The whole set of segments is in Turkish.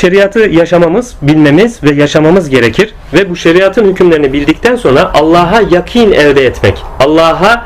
Şeriatı yaşamamız, bilmemiz ve yaşamamız gerekir. Ve bu şeriatın hükümlerini bildikten sonra Allah'a yakin elde etmek, Allah'a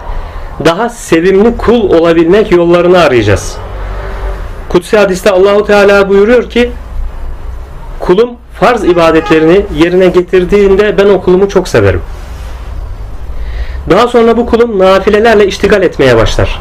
daha sevimli kul olabilmek yollarını arayacağız. Kutsi hadiste Allahu Teala buyuruyor ki kulum farz ibadetlerini yerine getirdiğinde ben o kulumu çok severim. Daha sonra bu kulum nafilelerle iştigal etmeye başlar.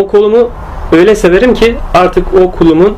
O kulumu öyle severim ki artık o kulumun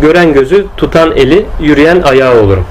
gören gözü, tutan eli, yürüyen ayağı olurum.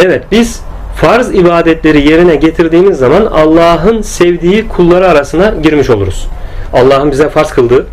Evet biz farz ibadetleri yerine getirdiğimiz zaman Allah'ın sevdiği kulları arasına girmiş oluruz. Allah'ın bize farz kıldığı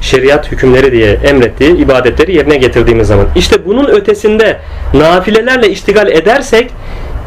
şeriat hükümleri diye emrettiği ibadetleri yerine getirdiğimiz zaman. İşte bunun ötesinde nafilelerle iştigal edersek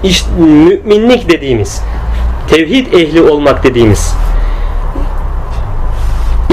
iş- müminlik dediğimiz, tevhid ehli olmak dediğimiz,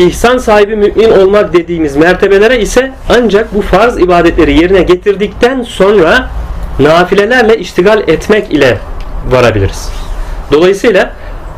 İhsan sahibi mümin olmak dediğimiz mertebelere ise ancak bu farz ibadetleri yerine getirdikten sonra nafilelerle iştigal etmek ile varabiliriz. Dolayısıyla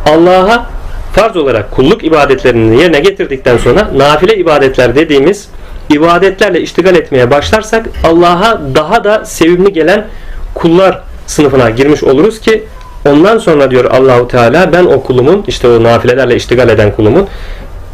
Allah'a farz olarak kulluk ibadetlerini yerine getirdikten sonra nafile ibadetler dediğimiz ibadetlerle iştigal etmeye başlarsak Allah'a daha da sevimli gelen kullar sınıfına girmiş oluruz ki ondan sonra diyor Allahu Teala ben o kulumun işte o nafilelerle iştigal eden kulumun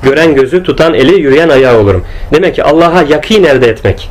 gören gözü tutan eli yürüyen ayağı olurum. Demek ki Allah'a yakin elde etmek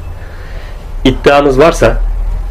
iddiamız varsa,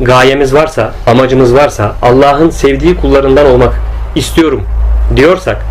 gayemiz varsa, amacımız varsa, Allah'ın sevdiği kullarından olmak istiyorum diyorsak,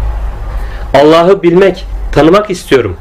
Allah'ı bilmek, tanımak istiyorum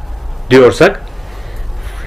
diyorsak,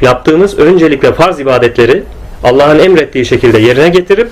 yaptığımız öncelikle farz ibadetleri Allah'ın emrettiği şekilde yerine getirip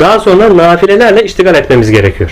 daha sonra nafilelerle iştigal etmemiz gerekiyor.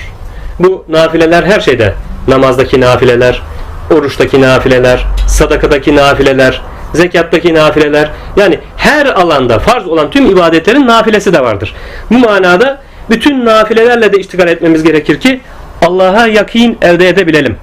Bu nafileler her şeyde. Namazdaki nafileler, oruçtaki nafileler, sadakadaki nafileler, zekattaki nafileler. Yani her alanda farz olan tüm ibadetlerin nafilesi de vardır. Bu manada bütün nafilelerle de iştigal etmemiz gerekir ki Allah'a yakin elde edebilelim.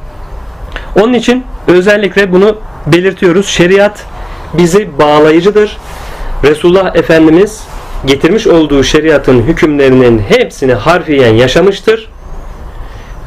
Onun için özellikle bunu belirtiyoruz. Şeriat bizi bağlayıcıdır. Resulullah Efendimiz getirmiş olduğu şeriatın hükümlerinin hepsini harfiyen yaşamıştır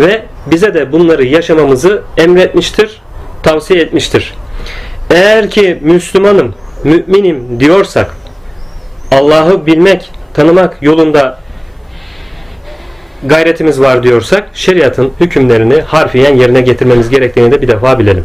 ve bize de bunları yaşamamızı emretmiştir, tavsiye etmiştir. Eğer ki Müslümanım, müminim diyorsak Allah'ı bilmek, tanımak yolunda gayretimiz var diyorsak şeriatın hükümlerini harfiyen yerine getirmemiz gerektiğini de bir defa bilelim.